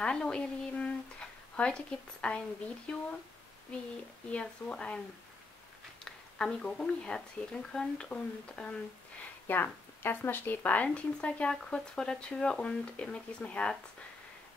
Hallo ihr Lieben, heute gibt es ein Video, wie ihr so ein Amigurumi-Herz häkeln könnt. Und ähm, ja, erstmal steht Valentinstag ja kurz vor der Tür und mit diesem Herz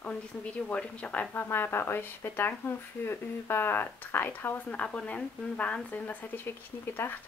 und diesem Video wollte ich mich auch einfach mal bei euch bedanken für über 3000 Abonnenten, Wahnsinn, das hätte ich wirklich nie gedacht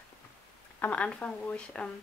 am Anfang, wo ich ähm,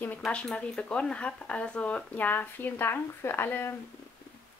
hier mit Maschenmarie begonnen habe. Also ja, vielen Dank für alle,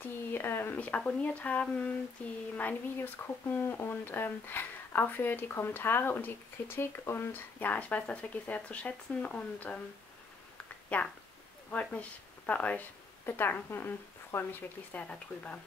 die äh, mich abonniert haben, die meine Videos gucken und ähm, auch für die Kommentare und die Kritik. Und ja, ich weiß das wirklich sehr zu schätzen und ähm, ja, wollte mich bei euch bedanken und freue mich wirklich sehr darüber.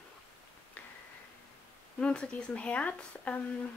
Nun zu diesem Herz. Ähm,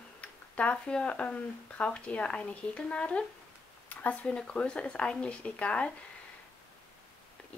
dafür ähm, braucht ihr eine Häkelnadel. Was für eine Größe ist eigentlich egal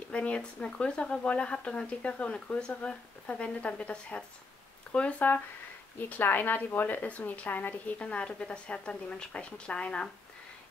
wenn ihr jetzt eine größere Wolle habt oder eine dickere und eine größere verwendet, dann wird das Herz größer. Je kleiner die Wolle ist und je kleiner die Häkelnadel, wird das Herz dann dementsprechend kleiner.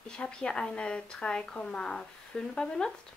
Ich habe hier eine 3,5er benutzt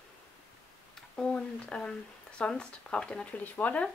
und ähm, sonst braucht ihr natürlich Wolle.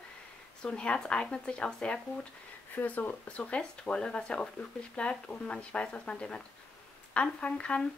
So ein Herz eignet sich auch sehr gut für so, so Restwolle, was ja oft übrig bleibt und man nicht weiß, was man damit anfangen kann.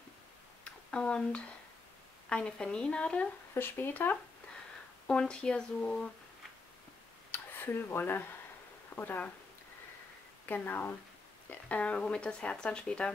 Und eine Vernähnadel für später und hier so Füllwolle oder genau, äh, womit das Herz dann später,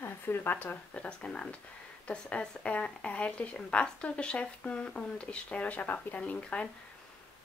äh, Füllwatte wird das genannt. Das ist äh, erhältlich in Bastelgeschäften und ich stelle euch aber auch wieder einen Link rein,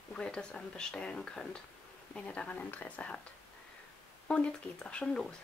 wo ihr das ähm, bestellen könnt, wenn ihr daran Interesse habt. Und jetzt geht's auch schon los.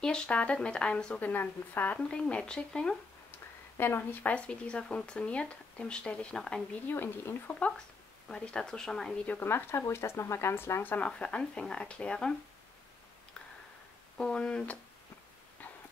Ihr startet mit einem sogenannten Fadenring, Magic Ring. Wer noch nicht weiß, wie dieser funktioniert, dem stelle ich noch ein Video in die Infobox, weil ich dazu schon mal ein Video gemacht habe, wo ich das nochmal ganz langsam auch für Anfänger erkläre. Und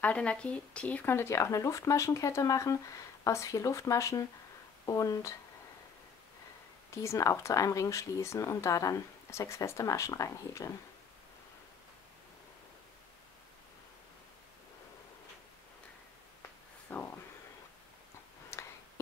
alternativ könntet ihr auch eine Luftmaschenkette machen aus vier Luftmaschen und diesen auch zu einem Ring schließen und da dann sechs feste Maschen reinhäkeln.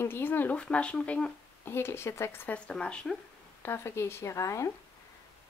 In diesen Luftmaschenring häkel ich jetzt sechs feste Maschen. Dafür gehe ich hier rein,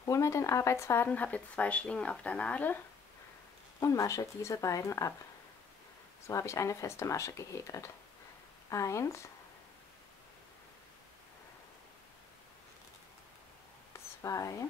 hole mir den Arbeitsfaden, habe jetzt zwei Schlingen auf der Nadel und masche diese beiden ab. So habe ich eine feste Masche gehäkelt. Eins, zwei,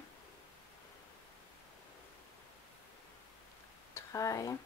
drei,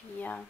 vier,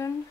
5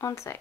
und 6.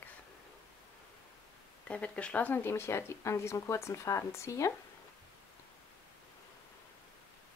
Der wird geschlossen, indem ich hier an diesem kurzen Faden ziehe.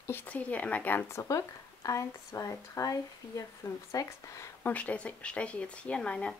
Ich ziehe hier immer gern zurück. 1, 2, 3, 4, 5, 6 und steche jetzt hier in meine,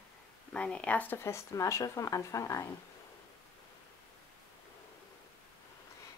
meine erste feste Masche vom Anfang ein.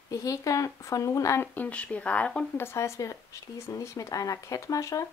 Wir häkeln von nun an in Spiralrunden, das heißt wir schließen nicht mit einer Kettmasche,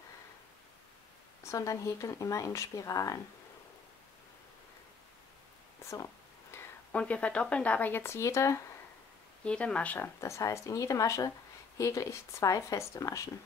sondern häkeln immer in Spiralen. So. Und wir verdoppeln dabei jetzt jede, jede Masche. Das heißt, in jede Masche häkel ich zwei feste Maschen.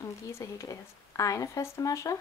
In diese häkel ich jetzt eine feste Masche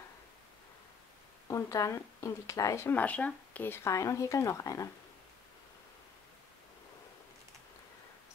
und dann in die gleiche Masche gehe ich rein und häkel noch eine.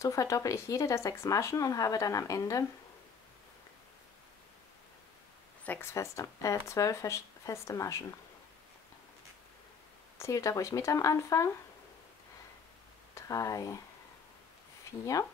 So verdoppel ich jede der sechs Maschen und habe dann am Ende sechs feste, äh, zwölf feste Maschen. Zählt da ruhig mit am Anfang. Drei, vier.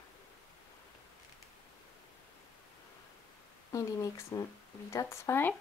In die nächsten wieder zwei.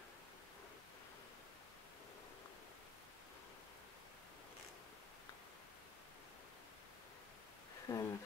Fünf,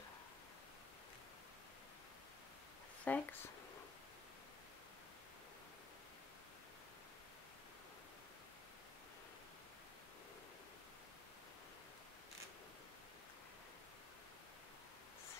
sechs.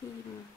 Sieben,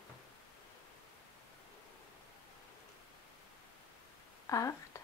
acht,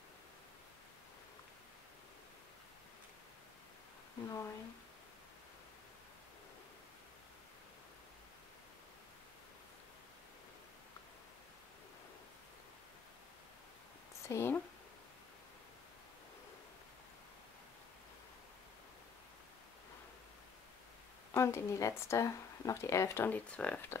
und in die letzte noch die elfte und die zwölfte.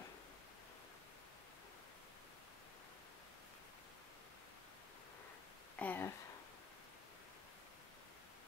Elf,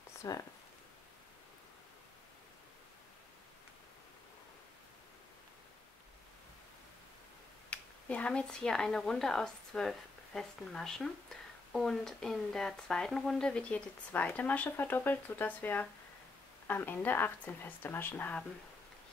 zwölf. Wir haben jetzt hier eine Runde aus zwölf festen Maschen und in der zweiten Runde wird hier die zweite Masche verdoppelt, sodass wir am Ende 18 feste Maschen haben.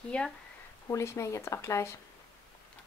Hier hole ich mir jetzt auch gleich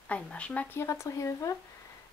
einen Maschenmarkierer zur Hilfe.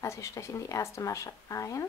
Also ich steche in die erste Masche ein.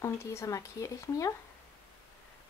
Und diese markiere ich mir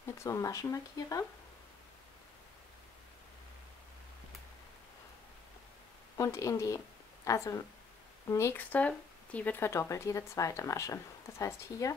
mit so einem Maschenmarkierer. Und in die, also nächste, die wird verdoppelt, jede zweite Masche. Das heißt hier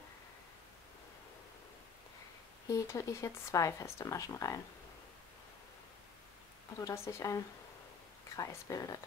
häkel ich jetzt zwei feste Maschen rein, so dass sich ein Kreis bildet.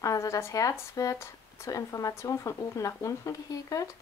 Also das Herz wird zur Information von oben nach unten gehäkelt.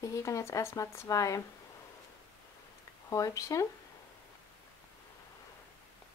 Wir häkeln jetzt erstmal zwei Häubchen.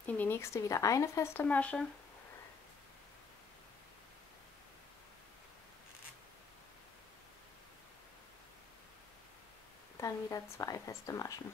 In die nächste wieder eine feste Masche dann wieder zwei feste Maschen.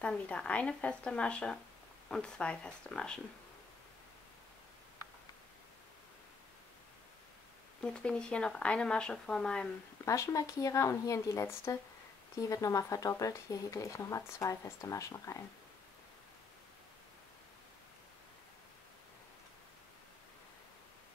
Dann wieder eine feste Masche und zwei feste Maschen. Jetzt bin ich hier noch eine Masche vor meinem Maschenmarkierer und hier in die letzte, die wird nochmal verdoppelt. Hier häkel ich nochmal zwei feste Maschen rein.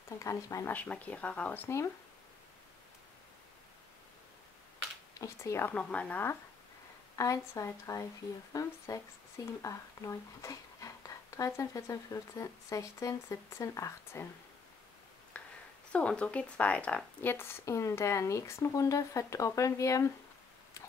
Dann kann ich meinen Waschmarkierer rausnehmen. Ich ziehe auch nochmal nach. 1, 2, 3, 4, 5, 6, 7, 8, 9, 10, 13, 14, 15, 16, 17, 18. So, und so geht es weiter. Jetzt in der nächsten Runde verdoppeln wir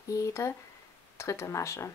jede dritte Masche.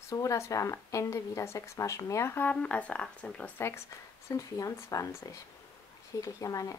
So, dass wir am Ende wieder 6 Maschen mehr haben, also 18 plus 6 sind 24 häkel hier meine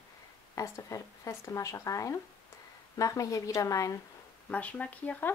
erste feste Masche rein, mache mir hier wieder meinen Maschenmarkierer.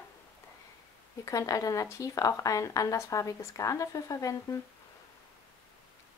Ihr könnt alternativ auch ein andersfarbiges Garn dafür verwenden.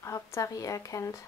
Hauptsache ihr erkennt,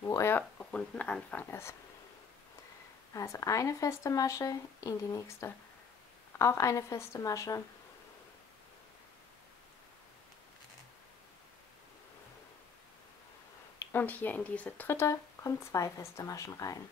wo euer Rundenanfang ist. Also eine feste Masche, in die nächste auch eine feste Masche Und hier in diese dritte kommen zwei feste Maschen rein.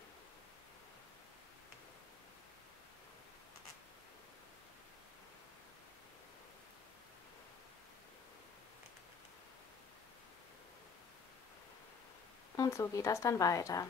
Und so geht das dann weiter.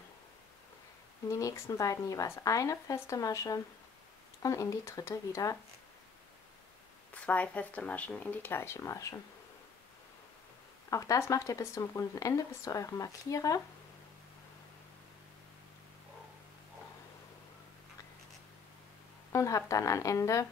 In die nächsten beiden jeweils eine feste Masche und in die dritte wieder zwei feste Maschen in die gleiche Masche. Auch das macht ihr bis zum runden Ende, bis zu eurem Markierer. Und habt dann am Ende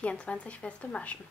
24 feste Maschen.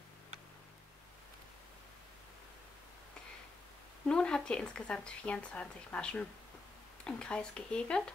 Nun habt ihr insgesamt 24 Maschen im Kreis gehäkelt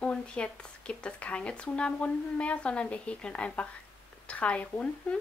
und jetzt gibt es keine Zunahmrunden mehr, sondern wir häkeln einfach drei Runden,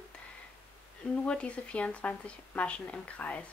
nur diese 24 Maschen im Kreis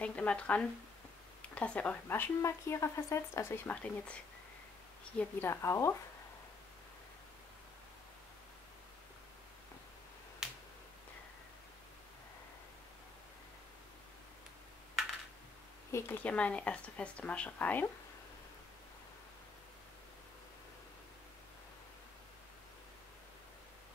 denkt immer dran, dass ihr euren Maschenmarkierer versetzt. Also ich mache den jetzt hier wieder auf. Häkel hier meine erste feste Masche rein.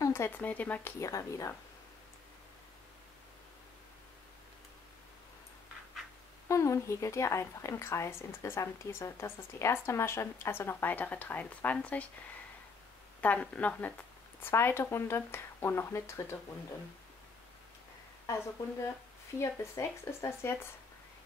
und setze mir den Markierer wieder. Und nun häkelt ihr einfach im Kreis insgesamt diese, das ist die erste Masche, also noch weitere 23, dann noch eine zweite Runde und noch eine dritte Runde. Also Runde 4 bis 6 ist das jetzt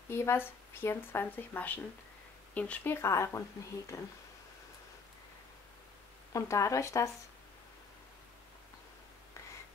jeweils 24 Maschen in Spiralrunden häkeln. Und dadurch, dass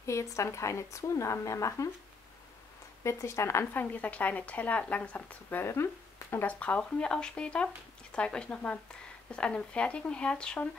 wir jetzt dann keine Zunahmen mehr machen, wird sich dann anfangen, dieser kleine Teller langsam zu wölben. Und das brauchen wir auch später. Ich zeige euch nochmal das an dem fertigen Herz schon.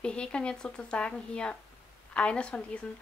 Wir häkeln jetzt sozusagen hier eines von diesen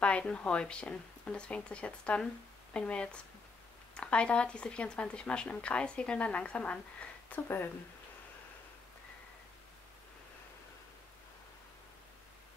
beiden Häubchen. Und das fängt sich jetzt dann, wenn wir jetzt weiter diese 24 Maschen im Kreis häkeln, dann langsam an zu wölben.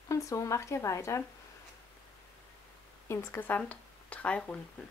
Und so macht ihr weiter insgesamt drei Runden.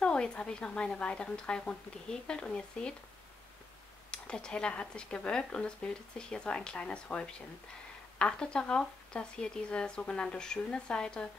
So, jetzt habe ich noch meine weiteren drei Runden gehäkelt und ihr seht, der Teller hat sich gewölbt und es bildet sich hier so ein kleines Häubchen. Achtet darauf, dass hier diese sogenannte schöne Seite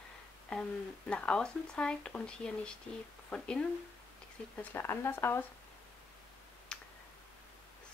ähm, nach außen zeigt und hier nicht die von innen. Die sieht ein bisschen anders aus.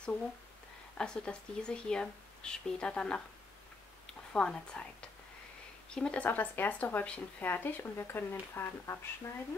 So, also dass diese hier später dann nach vorne zeigt. Hiermit ist auch das erste Häubchen fertig und wir können den Faden abschneiden.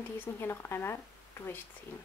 Und diesen hier noch einmal durchziehen.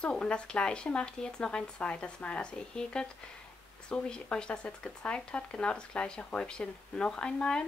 So, und das gleiche macht ihr jetzt noch ein zweites Mal. Also ihr häkelt, so wie ich euch das jetzt gezeigt habe, genau das gleiche Häubchen noch einmal.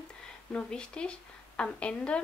Nur wichtig, am Ende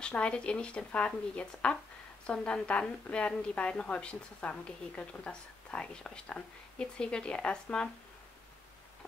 schneidet ihr nicht den Faden wie jetzt ab, sondern dann werden die beiden Häubchen zusammen gehäkelt und das zeige ich euch dann. Jetzt häkelt ihr erstmal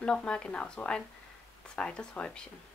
nochmal genauso ein zweites Häubchen.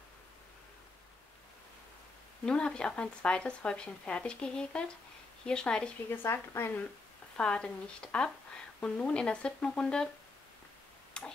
Nun habe ich auch mein zweites Häubchen fertig gehäkelt. Hier schneide ich wie gesagt meinen Faden nicht ab und nun in der siebten Runde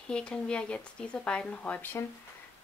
häkeln wir jetzt diese beiden Häubchen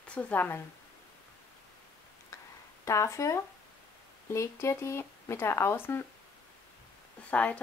zusammen. Dafür legt ihr die mit der Außenseite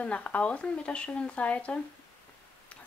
nach außen, mit der schönen Seite,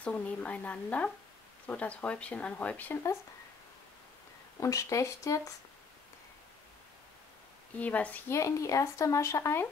so nebeneinander, so dass Häubchen an Häubchen ist und stecht jetzt jeweils hier in die erste Masche ein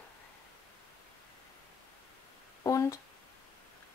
und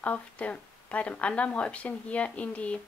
auf dem, bei dem anderen Häubchen hier in die,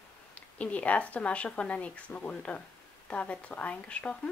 in die erste Masche von der nächsten Runde. Da wird so eingestochen.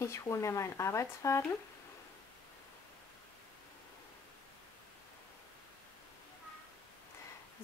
Ich hole mir meinen Arbeitsfaden.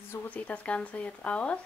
So sieht das Ganze jetzt aus.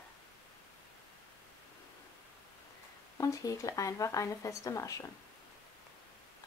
Und häkel einfach eine feste Masche.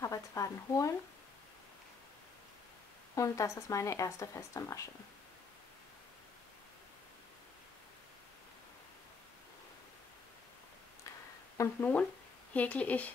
Arbeitsfaden holen. Und das ist meine erste feste Masche. Und nun häkle ich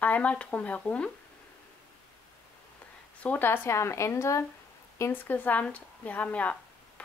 einmal drumherum, so dass ihr am Ende insgesamt, wir haben ja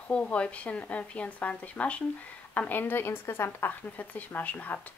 pro Häubchen äh, 24 Maschen, am Ende insgesamt 48 Maschen habt.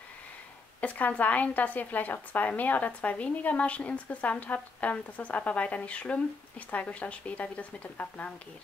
Es kann sein, dass ihr vielleicht auch zwei mehr oder zwei weniger Maschen insgesamt habt. Ähm, das ist aber weiter nicht schlimm. Ich zeige euch dann später, wie das mit den Abnahmen geht.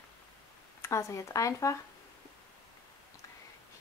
Also jetzt einfach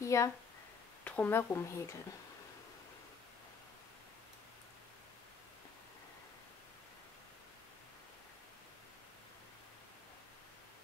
hier drumherum häkeln.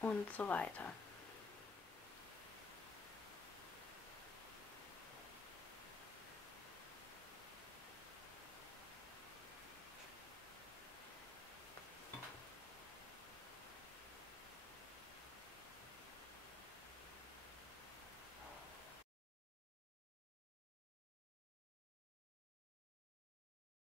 und so weiter.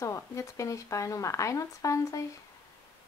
So, jetzt bin ich bei Nummer 21,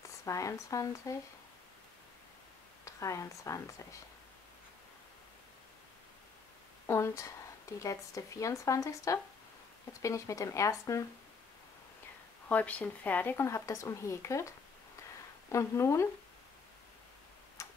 22, 23. Und die letzte 24. Jetzt bin ich mit dem ersten Häubchen fertig und habe das umhäkelt. Und nun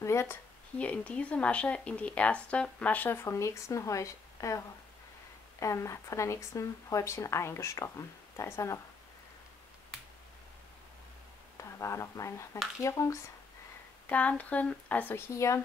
wird hier in diese Masche, in die erste Masche vom nächsten Häu äh, ähm, von der nächsten Häubchen eingestochen. Da ist er noch war noch mein Markierungsgarn drin. Also hier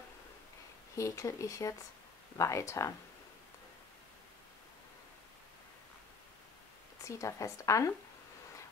häkel ich jetzt weiter. zieht er fest an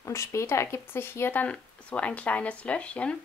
und später ergibt sich hier dann so ein kleines Löchchen.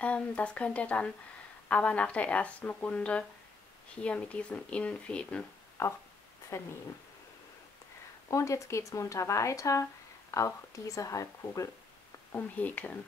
Ähm, das könnt ihr dann aber nach der ersten Runde hier mit diesen Innenfäden auch vernähen. Und jetzt geht es munter weiter, auch diese Halbkugel umhäkeln.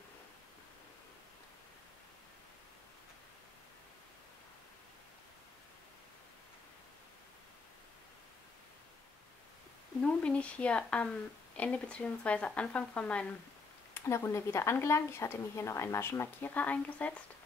Nun bin ich hier am Ende bzw. Anfang von meiner Runde wieder angelangt. Ich hatte mir hier noch einen Maschenmarkierer eingesetzt.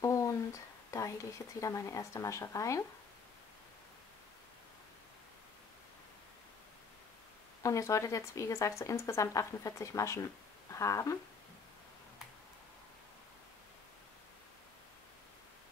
Und da häkle ich jetzt wieder meine erste Masche rein. Und ihr solltet jetzt, wie gesagt, so insgesamt 48 Maschen haben.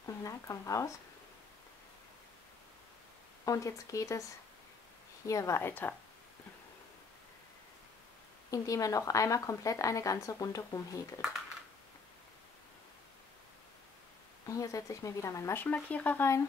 Na, komm raus. Und jetzt geht es hier weiter, indem er noch einmal komplett eine ganze Runde rumhegelt. Hier setze ich mir wieder meinen Maschenmarkierer rein.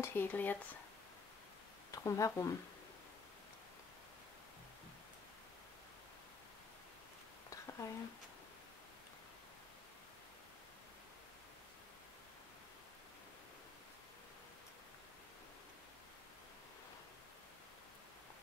Und hegel jetzt drumherum. Drei.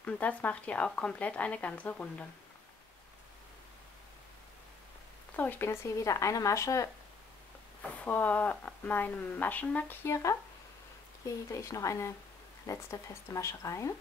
Und das macht ihr auch komplett eine ganze Runde. So, ich bin jetzt hier wieder eine Masche vor meinem Maschenmarkierer. Lege ich noch eine letzte feste Masche rein.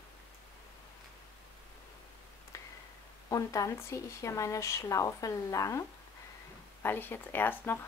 Und dann ziehe ich hier meine Schlaufe lang, weil ich jetzt erst noch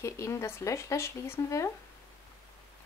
hier innen das Löchle schließen will,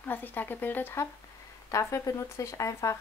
was ich da gebildet habe. Dafür benutze ich einfach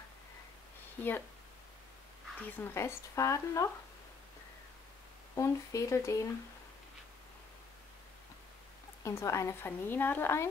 hier diesen Restfaden noch und fädel den in so eine Vernähnadel ein.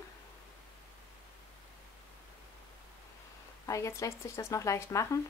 Weil jetzt lässt sich das noch leicht machen.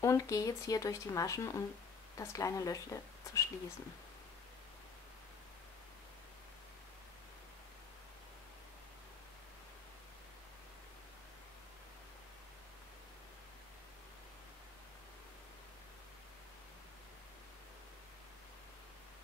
Und gehe jetzt hier durch die Maschen, um das kleine Löchle zu schließen.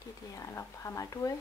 geht hier einfach ein paar Mal durch,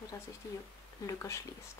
so dass sich die Lücke schließt.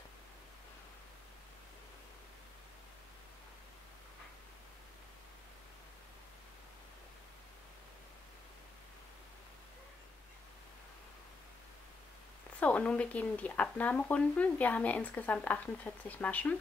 So, und nun beginnen die Abnahmerunden. Wir haben ja insgesamt 48 Maschen.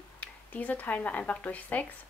Diese teilen wir einfach durch 6.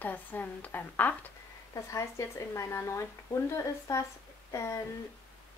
Das sind ähm, 8. Das heißt jetzt in meiner neunten Runde ist das, äh,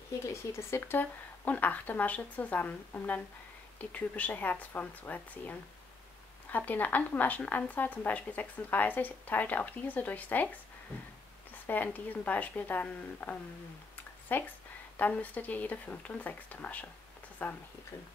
hegel ich jede siebte und achte Masche zusammen, um dann die typische Herzform zu erzielen. Habt ihr eine andere Maschenanzahl, zum Beispiel 36, teilt ihr auch diese durch 6. Das wäre in diesem Beispiel dann ähm, 6. Dann müsstet ihr jede fünfte und sechste Masche zusammenhäkeln.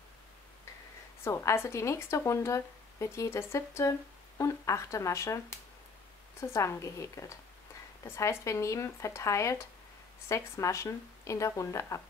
So, also die nächste Runde wird jede siebte und achte Masche zusammengehäkelt. Das heißt, wir nehmen verteilt sechs Maschen in der Runde ab.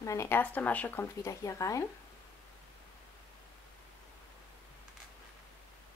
Meine erste Masche kommt wieder hier rein.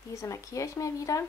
Diese markiere ich mir wieder.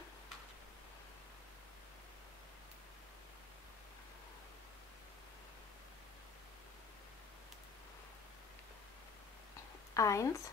Eins,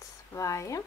zwei,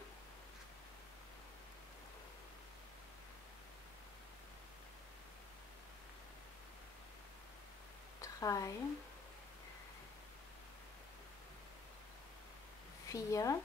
drei, vier,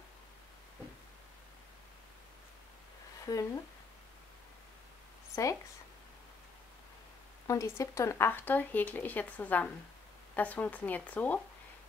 fünf, sechs und die siebte und achte häkle ich jetzt zusammen. Das funktioniert so,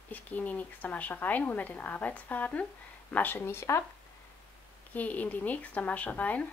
ich gehe in die nächste Masche rein, hole mir den Arbeitsfaden, Masche nicht ab, gehe in die nächste Masche rein,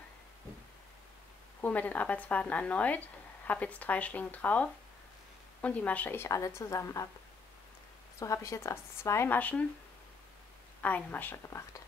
hole mir den Arbeitsfaden erneut, habe jetzt drei Schlingen drauf, und die masche ich alle zusammen ab. So habe ich jetzt aus zwei Maschen eine Masche gemacht.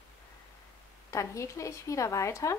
Dann häkle ich wieder weiter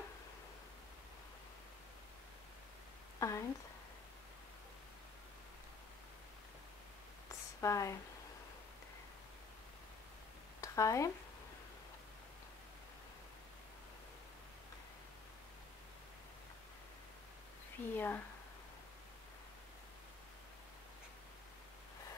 Eins, zwei, drei, vier,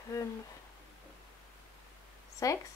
fünf, sechs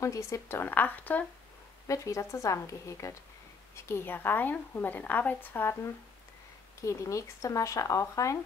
und die siebte und achte wird wieder zusammengehäkelt. Ich gehe hier rein, hole mir den Arbeitsfaden, gehe in die nächste Masche auch rein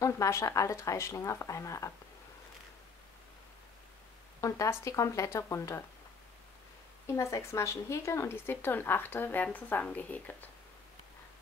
und masche alle drei Schlinge auf einmal ab. Und das die komplette Runde. Immer sechs Maschen häkeln und die siebte und achte werden zusammengehäkelt.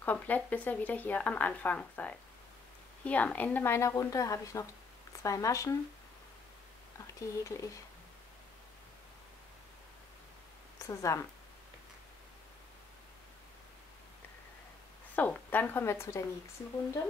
Komplett bis ihr wieder hier am Anfang seid. Hier am Ende meiner Runde habe ich noch zwei Maschen. Auch die häkel ich zusammen. So, dann kommen wir zu der nächsten Runde,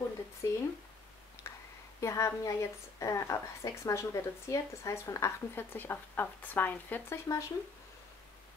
Runde 10. Wir haben ja jetzt äh, sechs Maschen reduziert, das heißt von 48 auf, auf 42 Maschen.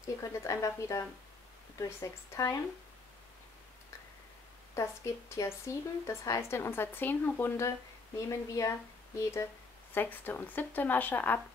Ihr könnt jetzt einfach wieder durch 6 teilen. Das gibt ja 7, das heißt in unserer zehnten Runde nehmen wir jede sechste und siebte Masche ab.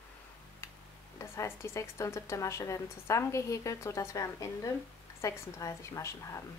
Das heißt, die sechste und siebte Masche werden zusammengehäkelt, sodass wir am Ende 36 Maschen haben.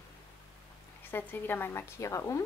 Ich setze hier wieder meinen Markierer um.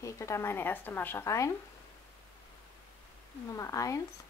Häkel da meine erste Masche rein. Nummer 1.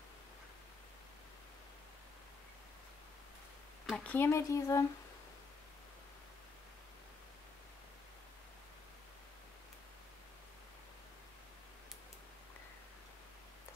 Markiere mir diese.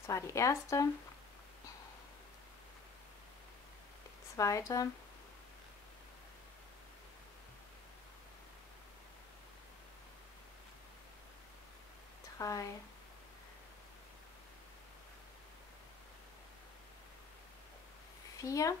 Das war die erste. Die zweite. Drei. Vier.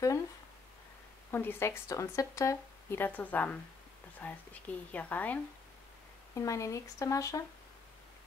Fünf und die sechste und siebte wieder zusammen. Das heißt, ich gehe hier rein in meine nächste Masche,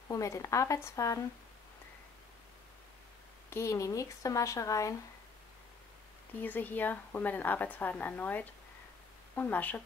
hole mir den Arbeitsfaden, gehe in die nächste Masche rein, diese hier, hole mir den Arbeitsfaden erneut und masche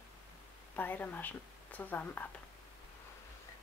beide Maschen zusammen ab.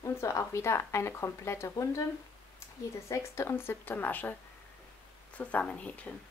Und so auch wieder eine komplette Runde, jede sechste und siebte Masche zusammenhäkeln.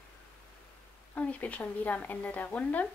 Und ich bin schon wieder am Ende der Runde.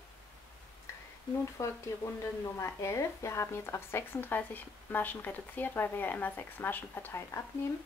Nun folgt die Runde Nummer 11. Wir haben jetzt auf 36 Maschen reduziert, weil wir ja immer sechs Maschen verteilt abnehmen.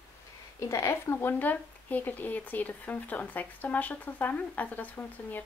In der elften Runde häkelt ihr jetzt jede fünfte und sechste Masche zusammen. Also das funktioniert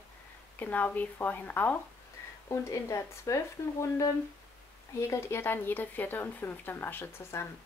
genau wie vorhin auch. Und in der zwölften Runde häkelt ihr dann jede vierte und fünfte Masche zusammen.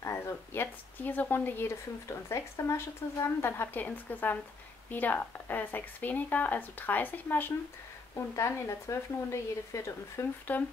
Also jetzt diese Runde jede fünfte und sechste Masche zusammen. Dann habt ihr insgesamt wieder äh, weniger, also 30 Maschen und dann in der zwölften Runde jede vierte und fünfte,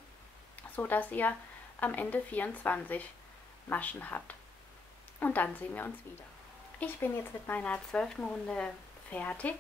so dass ihr am Ende 24 Maschen habt. Und dann sehen wir uns wieder. Ich bin jetzt mit meiner zwölften Runde fertig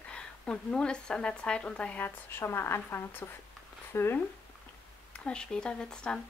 und nun ist es an der Zeit, unser Herz schon mal anfangen zu füllen, weil später wird es dann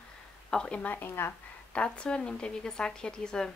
auch immer enger. Dazu nehmt ihr wie gesagt hier diese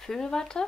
Füllwatte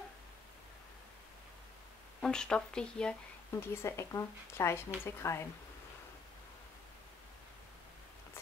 und stopft die hier in diese Ecken gleichmäßig rein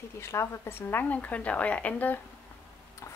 zieht die Schlaufe ein bisschen lang, dann könnt ihr euer Ende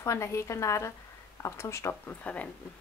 von der Häkelnadel auch zum Stoppen verwenden.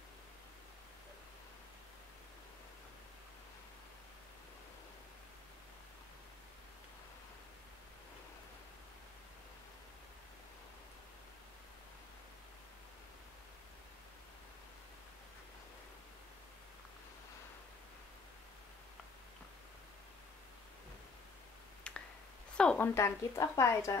Und dann geht es auch weiter.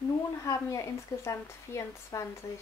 Nun haben wir insgesamt 24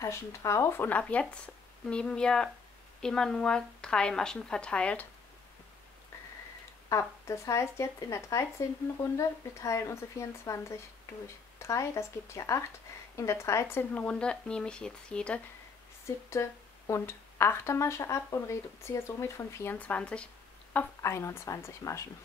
Maschen drauf und ab jetzt nehmen wir immer nur drei Maschen verteilt ab. Das heißt jetzt in der 13. Runde, wir teilen unsere 24 durch 3, das gibt hier 8. In der 13. Runde nehme ich jetzt jede siebte und achte Masche ab und reduziere somit von 24 auf 21 Maschen.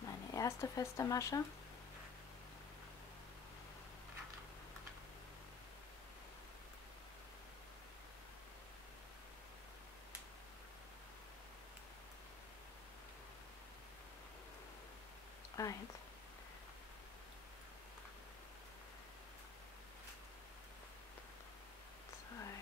Meine erste feste Masche. eins, zwei,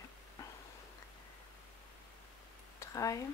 drei,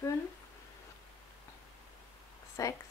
fünf, sechs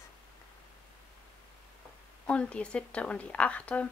und die siebte und die achte.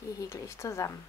die hegel ich zusammen.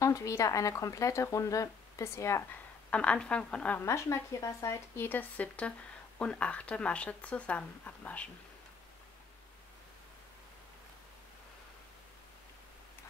Und wieder eine komplette Runde, bis ihr am Anfang von eurem Maschenmarkierer seid, jede siebte und achte Masche zusammen abmaschen.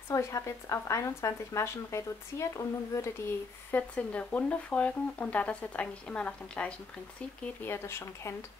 So, ich habe jetzt auf 21 Maschen reduziert und nun würde die 14. Runde folgen und da das jetzt eigentlich immer nach dem gleichen Prinzip geht, wie ihr das schon kennt,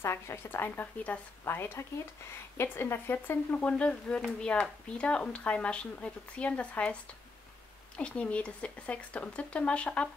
sage ich euch jetzt einfach, wie das weitergeht. Jetzt in der 14. Runde würden wir wieder um drei Maschen reduzieren. Das heißt, ich nehme jede sechste und siebte Masche ab.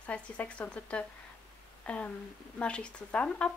Das heißt, die sechste und siebte ähm, masche ich zusammen ab.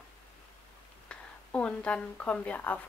Und dann kommen wir auf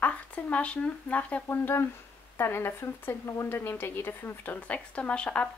18 Maschen nach der Runde. Dann in der 15. Runde nehmt ihr jede fünfte und sechste Masche ab.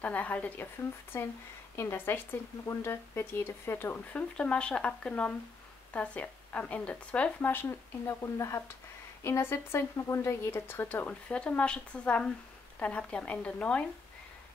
Dann erhaltet ihr 15. In der 16. Runde wird jede vierte und fünfte Masche abgenommen dass ihr am Ende zwölf Maschen in der Runde habt. In der 17. Runde jede dritte und vierte Masche zusammen. Dann habt ihr am Ende neun.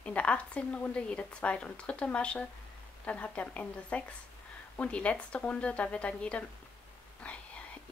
In der 18. Runde jede zweite und dritte Masche. Dann habt ihr am Ende sechs. Und die letzte Runde, da wird dann jede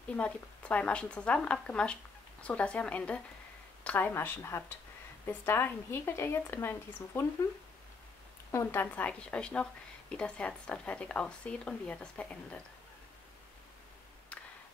immer die zwei Maschen zusammen abgemascht, so dass ihr am Ende drei Maschen habt. Bis dahin hegelt ihr jetzt immer in diesen Runden und dann zeige ich euch noch, wie das Herz dann fertig aussieht und wie ihr das beendet.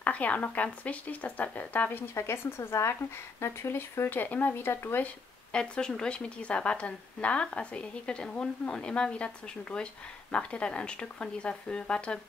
Ach ja, und noch ganz wichtig, das darf ich nicht vergessen zu sagen, natürlich füllt ihr immer wieder durch, äh, zwischendurch mit dieser Watte nach, also ihr häkelt in Runden und immer wieder zwischendurch macht ihr dann ein Stück von dieser Füllwatte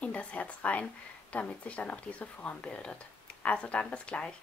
in das Herz rein, damit sich dann auch diese Form bildet. Also dann bis gleich.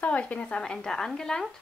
So, ich bin jetzt am Ende angelangt.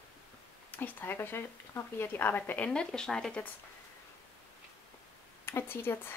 Ich zeige euch noch, wie ihr die Arbeit beendet. Ihr schneidet jetzt, ihr zieht jetzt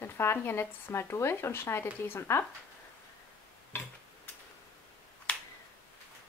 den Faden hier letztes Mal durch und schneide diesen ab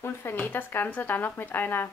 und vernäht das Ganze dann noch mit einer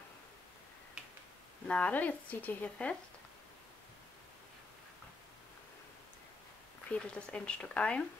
Nadel. Jetzt zieht ihr hier fest, fädelt das Endstück ein.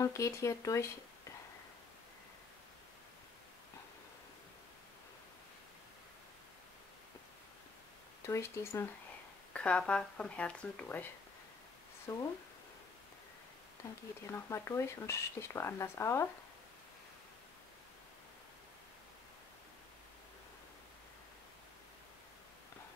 Und geht hier durch durch diesen Körper vom Herzen durch. So, dann geht ihr nochmal durch und sticht woanders aus.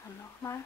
Dann nochmal.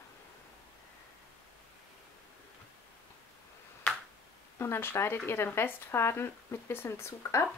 Und dann schneidet ihr den Restfaden mit bisschen Zug ab.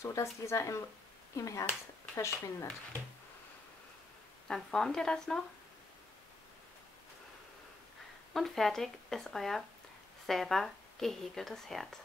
so dass dieser im im Herz verschwindet. Dann formt ihr das noch und fertig ist euer selber gehäkeltes Herz.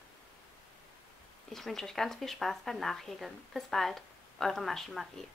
Ich wünsche euch ganz viel Spaß beim Nachhäkeln. Bis bald, eure Maschenmarie.